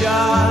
shot.